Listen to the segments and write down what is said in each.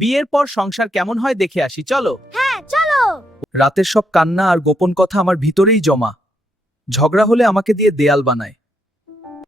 বিয়ের পর সংসার কেমন হয় দেখে আসি চলো। হ্যাঁ চলো। রাতের সব কান্না আর গোপন কথা আমার ভিতরেই জমা। ঝগড়া হলে আমাকে দিয়ে দেয়াল বানায়।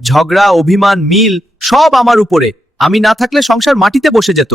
ঝগড়া অভিমান মিল সব আমার উপরে। আমি না থাকলে সংসার মাটিতে বসে যেত।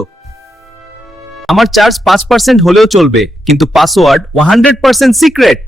আমার চার্জ পাঁচ পার্সেন্ট হলেও চলবে কিন্তু পাসওয়ার্ড হান্ড্রেড পার্সেন্ট সিক্রেট।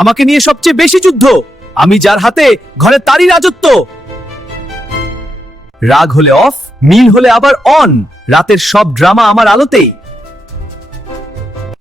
আমাকে নিয়ে সবচেয়ে বেশি যুদ্ধ। আমি যার হাতে ঘরে তারই রাজত্ব। রাগ হলে অফ মিল হলে আবার অন রাতের সব ড্রামা আমার আলোতেই।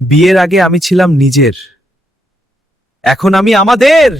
বিয়ের আগে আমি ছিলাম নিজের। এখন আমি আমাদের।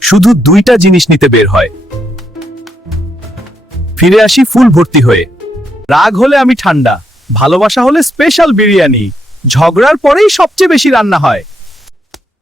শুধু দুইটা জিনিস নিতে বের হয়। ফিরে আসি ফুল ভর্তি হয়ে। রাগ হলে আমি ঠান্ডা, ভালোবাসা হলে স্পেশাল বিরিয়ানি। ঝগড়ার পরেই সবচেয়ে বেশি রান্না হয়।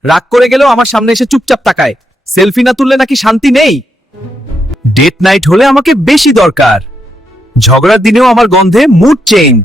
রাগ করে গেলেও আমার সামনে এসে চুপচাপ তাকায়। সেলফি না তুললে নাকি শান্তি নেই। ডেট নাইট হলে আমাকে বেশি দরকার। ঝগড়ার দিনেও আমার গন্ধে মুড চেঞ্জ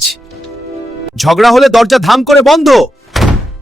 ঝগড়া হলে দরজা ধাম করে বন্ধ।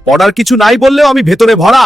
পড়ার কিছু নাই বললেও আমি ভেতরে ভরা।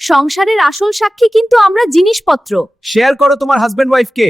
সংসারের আসল সাক্ষী কিন্তু আমরা জিনিসপত্র। শেয়ার করো তোমার হাজবেন্ড ওয়াইফকে